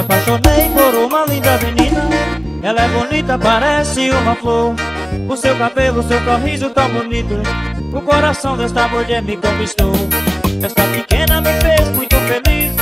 apaixonei por uma linda menina. Ela é bonita, parece uma flor. O seu cabelo, seu sorriso tão bonito. O coração desta mulher me conquistou. Esta pequena me fez muito feliz.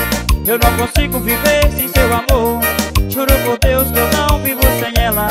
Eu não consigo viver sem seu amor. Juro por Deus que eu não vivo sem ela.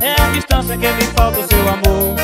É a distância que me falta o seu amor.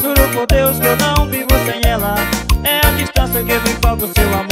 Juro por Deus que eu não vivo sem ela. É a distância que me falta o seu amor.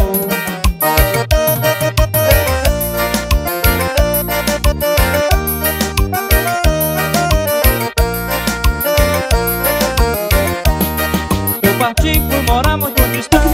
Parti, fui morar muito distante.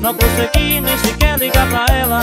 Não consegui nem sequer ligar pra ela.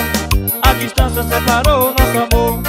A distância separou nosso amor.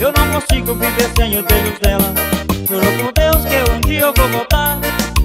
Eu não consigo viver sem os beijos dela. Juro por Deus que um dia eu vou voltar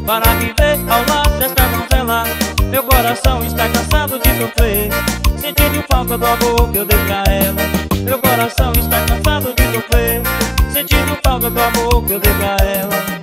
Para viver ao lado desta donzela Meu coração está cansado de sofrer. Sentindo falta do amor que eu dei pra ela. Meu coração está cansado de sofrer. Sentindo falta do amor que eu dei pra ela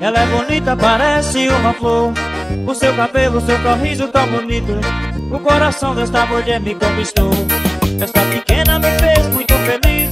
Ela é bonita, parece uma flor. O seu cabelo, seu sorriso tão bonito. O coração desta mulher me conquistou. Esta pequena me fez muito feliz.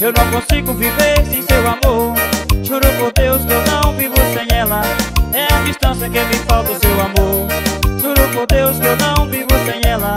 Eu não consigo viver sem seu amor. Juro por Deus que eu não vivo sem ela. É a distância que me falta o seu amor. Juro por Deus que eu não vivo sem ela.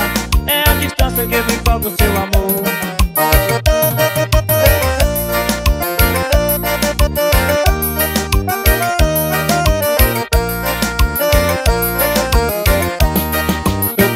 É a distância que me falta o seu amor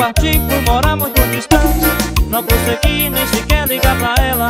parti, fui morar muito distante Não consegui nem sequer ligar pra ela.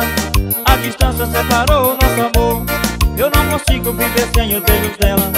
A distância separou nosso amor. Eu não consigo viver sem os beijos dela.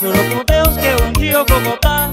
Juro por Deus que um dia eu vou voltar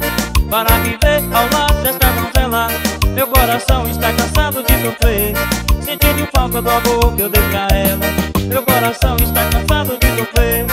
Para viver ao lado desta donzela. Meu coração está cansado de sofrer. Sentindo falta do amor que eu dei pra ela. Meu coração está cansado de sofrer.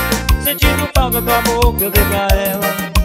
Sentindo falta do amor que eu dei pra ela